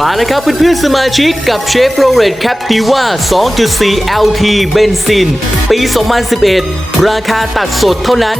มาแล้วครับเพื่อนๆสมาชิกกับเชฟโรเลตแคปติว่า2.4 LT เบนซิน ปี 2011 ราคาตัดสดเท่านั้น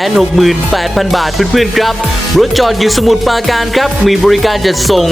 168,000 บาทเพื่อนๆครับ รถจอดอยู่สมุทรปราการครับ มีบริการจัดส่ง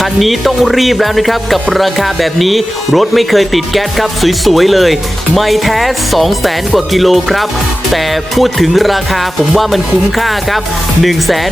คันนี้ต้องรีบแล้วนะครับ กับราคาแบบนี้รถไม่เคยติดแก๊สครับสวยๆเลย ไม่แท้ 200,000กว่ากิโลครับ แต่พูดถึงราคาผมว่ามันคุ้มค่าครับ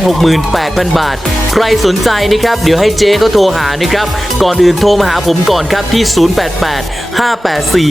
168,000 บาท ใครสนใจนะครับ เดี๋ยวให้เจ๊เขาโทรหานะครับ ก่อนอื่นโทรมาหาผมก่อนครับที่ 088 584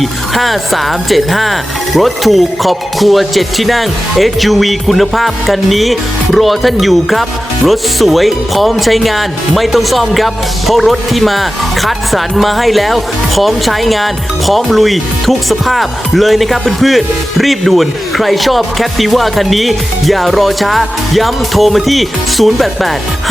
5375 รถถูกขอบครัว 7 ที่นั่ง SUV คุณภาพคันนี้ รอท่านอยู่ครับ รถสวยพร้อมใช้งานไม่ต้องซ่อมครับเพราะรถที่มาคัดสรรมาให้แล้ว พร้อมใช้งาน พร้อมลุยทุกสภาพเลยนะครับเพื่อนๆรีบด่วนใครชอบแคปติว่าคันนี้ อย่ารอช้าย้ำโทรมาที่ 088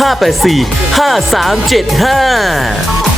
584 5375